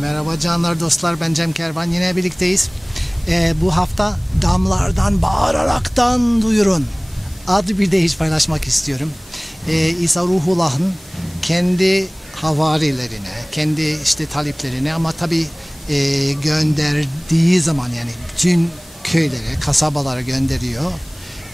Merhaba canlar dostlar ben Cem Kervan yine birlikteyiz. Ee, bu hafta damlardan bağıraraktan duyurun adlı bir deyiş paylaşmak istiyorum. Ee, İsa Ruhullah'ın kendi havarilerine, kendi işte taliplerine ama tabi e, gönderdiği zaman yani bütün köylere, kasabalara gönderiyor.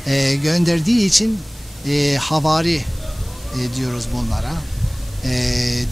E, gönderdiği için e, havari e, diyoruz bunlara. E,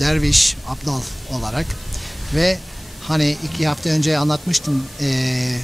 derviş, abdal olarak ve hani iki hafta önce anlatmıştım e,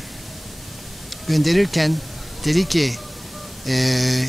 gönderirken dedi ki e,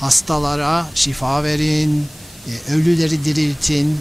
hastalara şifa verin, e, ölüleri diriltin,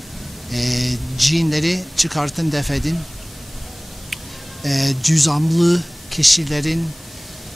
e, cinleri çıkartın defedin, e, cüzamlı kişilerin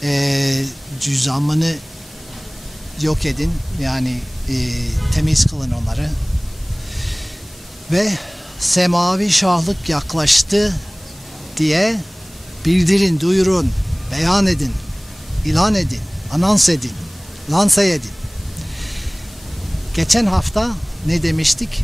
e, cüzamını yok edin yani e, temiz kılın onları ve semavi şahlık yaklaştı diye bildirin, duyurun, beyan edin, ilan edin, anons edin, lanse edin. Geçen hafta ne demiştik?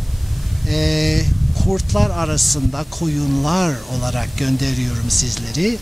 Ee, kurtlar arasında koyunlar olarak gönderiyorum sizleri.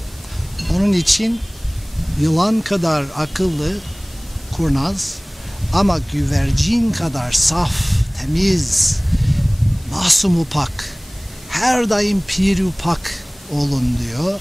Onun için yılan kadar akıllı, kurnaz ama güvercin kadar saf, temiz, masumu pak, her daim piru pak olun diyor.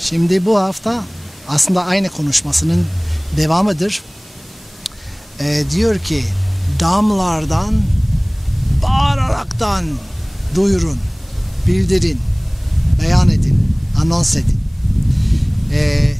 Şimdi bu hafta aslında aynı konuşmasının devamıdır. Ee, diyor ki damlardan bağıraraktan duyurun, bildirin, beyan edin, anons edin. Ee,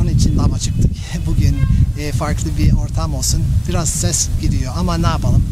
onun için dama çıktık. Bugün e, farklı bir ortam olsun. Biraz ses gidiyor ama ne yapalım.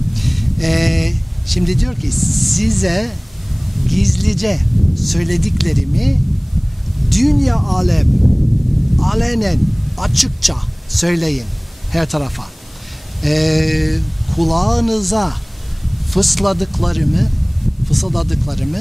Ee, şimdi diyor ki size gizlice söylediklerimi dünya alem alenen açıkça söyleyin her tarafa. Ee, kulağınıza fısladıklarımı fısıldadıklarımı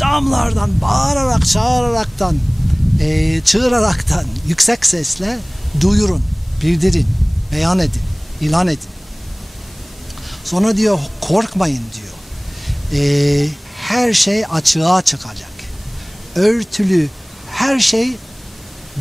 damlardan bağırarak çağıraraktan e, çığıraraktan yüksek sesle duyurun, bildirin, beyan edin, ilan edin. Sonra diyor korkmayın diyor. Ee, her şey açığa çıkacak. Örtülü her şey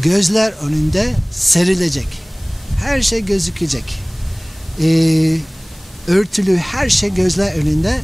gözler önünde serilecek. Her şey gözükecek. Ee, örtülü her şey gözler önünde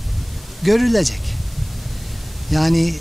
görülecek. Yani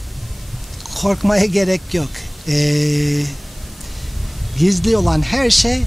korkmaya gerek yok. Ee, gizli olan her şey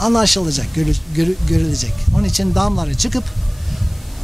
anlaşılacak, görü, görü, görülecek. Onun için damları çıkıp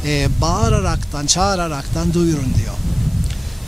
e, bağıraraktan, çağıraraktan duyurun diyor.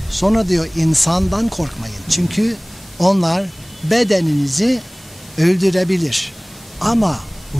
Sonra diyor insandan korkmayın. Çünkü onlar bedeninizi öldürebilir. Ama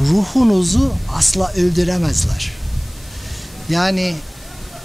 ruhunuzu asla öldüremezler. Yani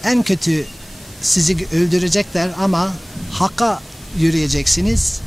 en kötü sizi öldürecekler ama hakka yürüyeceksiniz.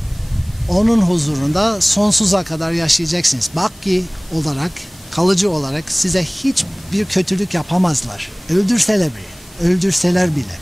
Onun huzurunda sonsuza kadar yaşayacaksınız. Bak ki olarak, kalıcı olarak size hiçbir kötülük yapamazlar. Öldürseler bile. Öldürseler bile.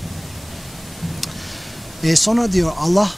E sonra diyor Allah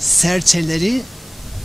serçeleri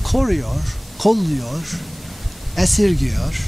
koruyor, kolluyor, esirgiyor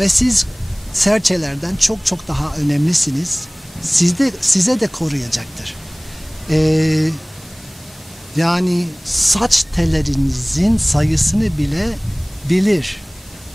ve siz serçelerden çok çok daha önemlisiniz. Sizde size de koruyacaktır. Ee, yani saç tellerinizin sayısını bile bilir.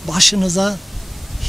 Başınıza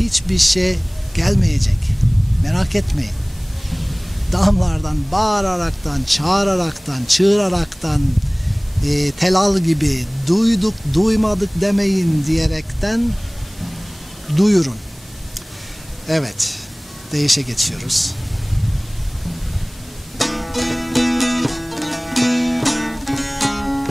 hiçbir şey gelmeyecek. Merak etmeyin. Damlardan bağıraraktan, çağıraraktan, çığıraraktan, e, telal gibi duyduk, duymadık demeyin diyerekten duyurun. Evet, değişe geçiyoruz.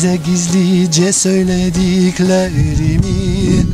Size gizlice söylediklerimi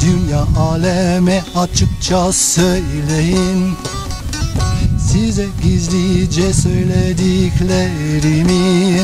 Dünya aleme açıkça söyleyin. Size gizlice söylediklerimi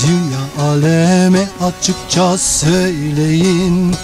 Dünya aleme açıkça söyleyin.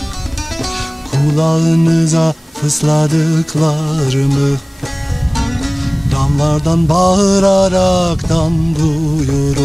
Kulağınıza fısladıklarımı Damlardan bağıraraktan duyurun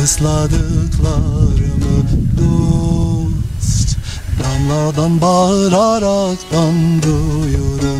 fısladıklarımı dost Damlardan bağıraraktan duyurun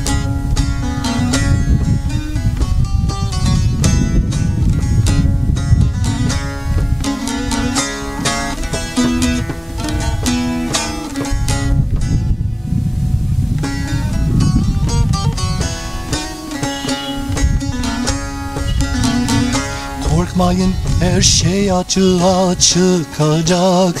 Korkmayın her şey açığa çıkacak.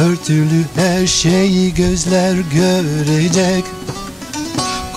Örtülü her şeyi gözler görecek.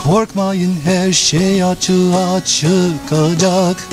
Korkmayın her şey açığa çıkacak.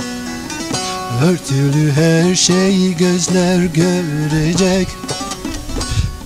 Örtülü her şeyi gözler görecek.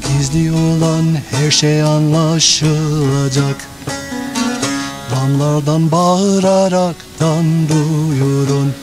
Gizli olan her şey anlaşılacak. Damlardan bağıraraktan duyurun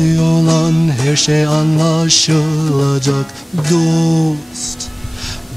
Olan her şey anlaşılacak. Dost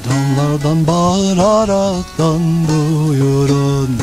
Damlardan bağıraraktan duyurun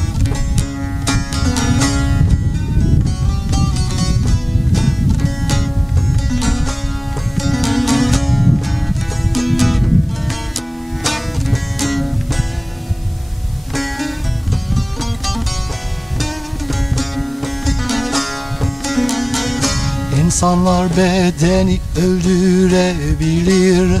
İnsanlar bedeni öldürebilir.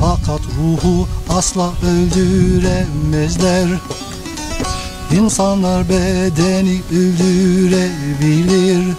Fakat ruhu asla öldüremezler. İnsanlar bedeni öldürebilir.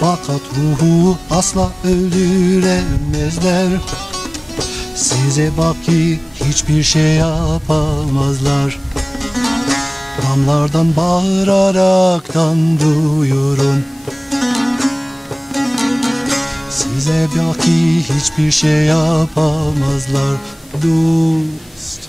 Fakat ruhu asla öldüremezler. Size bak ki hiçbir şey yapamazlar. Damlardan bağıraraktan duyurun Size belki hiçbir şey yapamazlar dost.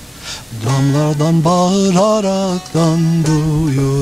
Damlardan bağıraraktan duyurun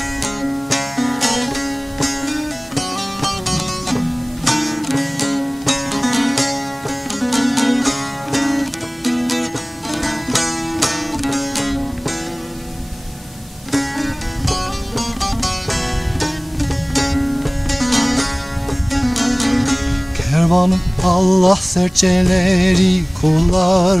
Kervanım Allah serçeleri kollar.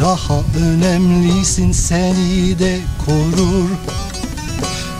Daha önemlisin seni de korur.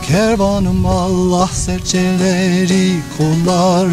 Kervanım Allah serçeleri kollar.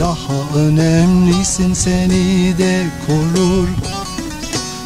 Daha önemlisin seni de korur.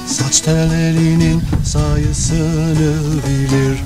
Saç tellerinin sayısını bilir.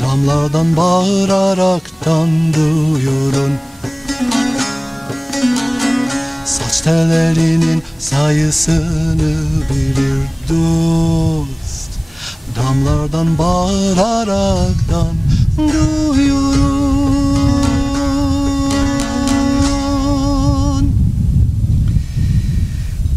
Damlardan bağıraraktan duyurun Saç tellerinin sayısını bilir dost Damlardan bağıraraktan duyurun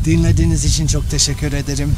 Dinlediğiniz için çok teşekkür ederim.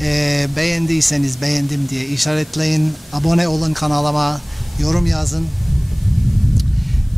Ee, beğendiyseniz beğendim diye işaretleyin. Abone olun kanalıma. Yorum yazın.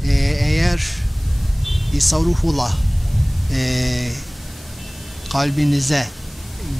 Ee, eğer İsa Ruhullah e, kalbinize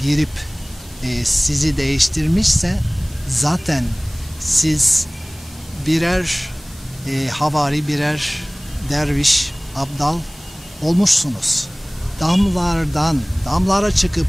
girip e, sizi değiştirmişse zaten siz birer e, havari birer derviş abdal olmuşsunuz. Damlardan damlara çıkıp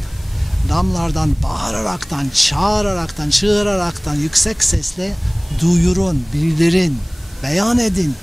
damlardan bağıraraktan çağıraraktan çığıraraktan yüksek sesle duyurun bildirin beyan edin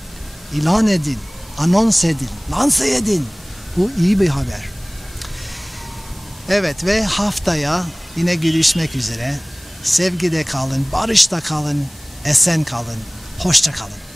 ilan edin anons edin lanse edin bu iyi bir haber Evet ve haftaya yine görüşmek üzere. Sevgide kalın, barışta kalın, esen kalın, hoşça kalın.